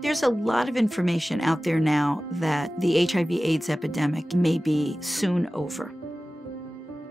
There's a lot of information out there now that the HIV AIDS epidemic may be soon over.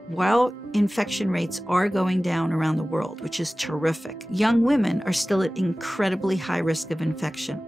While infection rates are going down around the world, which is terrific, young women are still at incredibly high risk of infection.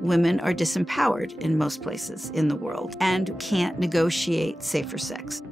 Women are disempowered in most places in the world and can't negotiate safer sex.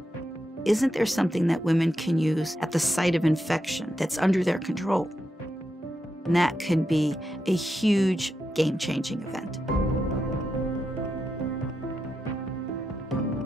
Isn't there something that women can use at the site of infection that's under their control? And that can be a huge game changing event.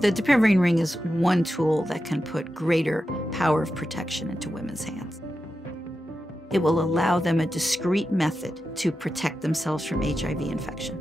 The Dapivirine ring is one tool that can put greater power of protection into women's hands. It will allow them a discreet method to protect themselves from HIV infection.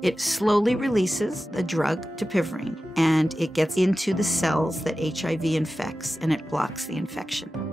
It slowly releases the drug dapivirine and it gets into the cells that HIV infects and it blocks the infection.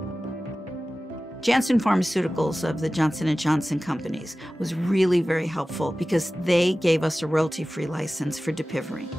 Janssen Pharmaceuticals of the Johnson & Johnson companies was really very helpful because they gave us a royalty-free license for dapivirine.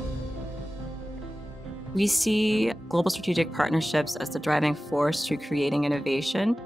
We see global strategic partnerships as the driving force to creating innovation.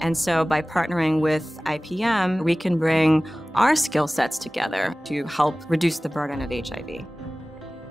And so by partnering with IPM, we can bring our skill sets together to help reduce the burden of HIV.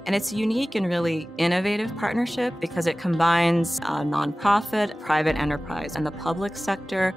And it's a unique and really innovative partnership because it combines a nonprofit, private enterprise, and the public sector.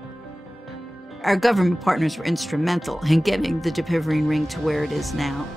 Our government partners were instrumental in getting the Dapivirine ring to where it is now.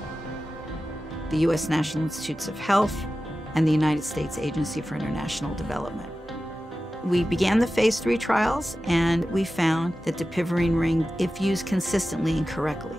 The U.S. National Institutes of Health and the United States Agency for International Development. We began the phase three trials and we found that the Dapivirine ring, if used consistently and correctly,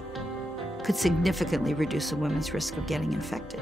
could significantly reduce a woman's risk of getting infected.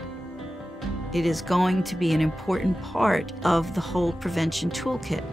It is going to be an important part of the whole prevention toolkit.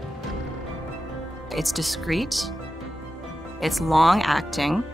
It's discreet, it's long acting,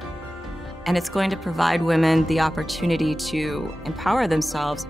and it's going to provide women the opportunity to empower themselves.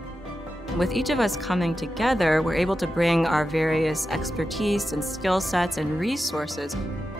With each of us coming together, we're able to bring our various expertise and skill sets and resources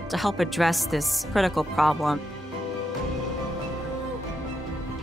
to help address this critical problem.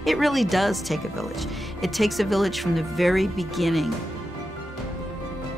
It really does take a village. It takes a village from the very beginning.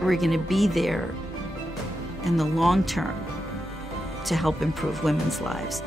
We're going to be there in the long term to help improve women's lives.